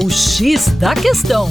O X da Questão.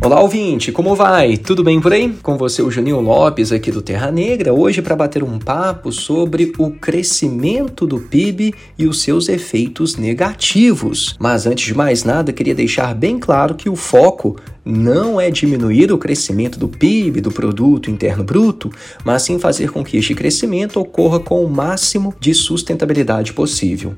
Olá, ouvinte, como vai? Tudo bem por aí? Com você, o Juninho Lopes, aqui do Terra Negra, hoje para bater um papo sobre o crescimento do PIB e os seus efeitos negativos. Mas antes de mais nada, queria deixar bem claro que o foco não é diminuir o crescimento do PIB, do produto interno bruto, mas sim fazer com que este crescimento ocorra com o máximo de sustentabilidade possível.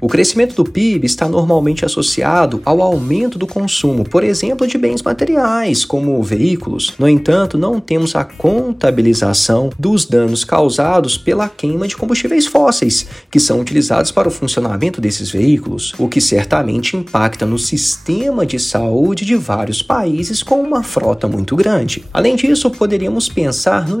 O crescimento do PIB está normalmente associado ao aumento do consumo, por exemplo, de bens materiais, como veículos. No entanto, não temos a contabilização dos danos causados pela queima de combustíveis fósseis, que são utilizados para o funcionamento desses veículos, o que certamente impacta no sistema de saúde de vários países com uma frota muito grande. Além disso, poderíamos pensar no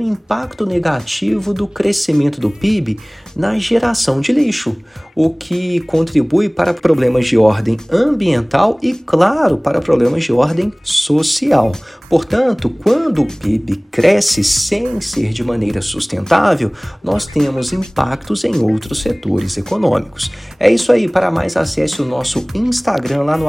impacto negativo do crescimento do PIB na geração de lixo, o que contribui para problemas de ordem ambiental e, claro, para problemas de ordem social. Portanto, quando o PIB cresce sem ser de maneira sustentável, nós temos impactos em outros setores econômicos. É isso aí. Para mais, acesse o nosso Instagram lá no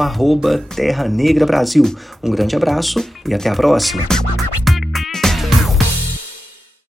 arroba Terra Negra Brasil. Um grande abraço e até a próxima.